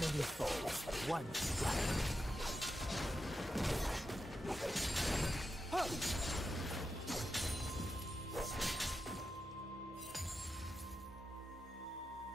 Many one strike.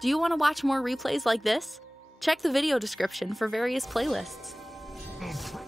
Do you want to watch more replays like this? Check the video description for various playlists. Hmm.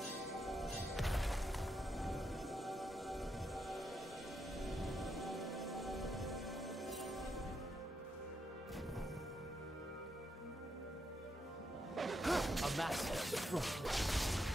Master.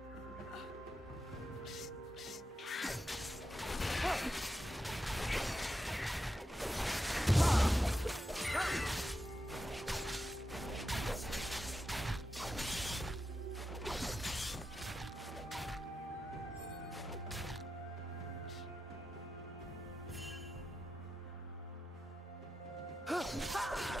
Did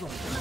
master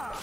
ah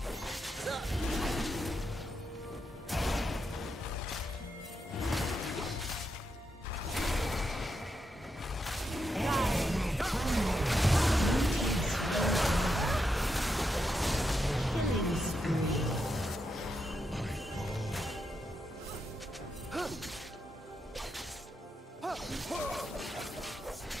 あっ。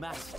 Master.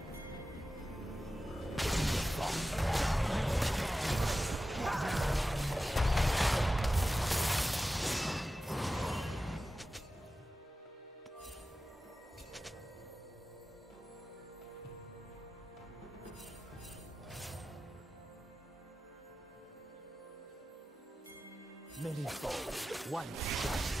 Many falls, one shot.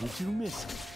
Did you miss it?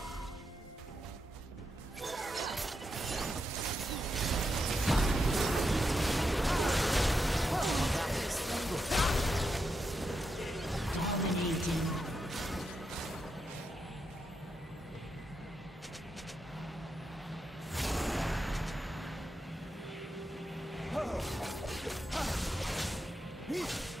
3・ 2!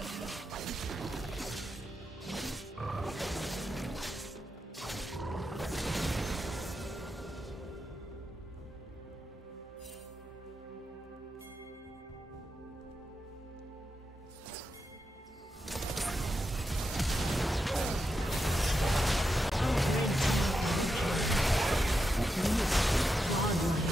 アイスクリーム!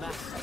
Master.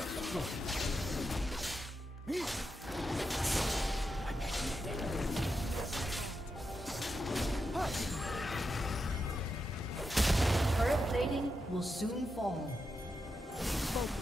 Plating will soon fall. Focus.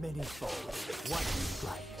Many falls. One strike.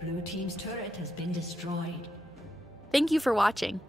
Blue team's turret has been destroyed. Thank you for watching.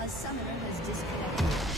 A summoner has disconnected.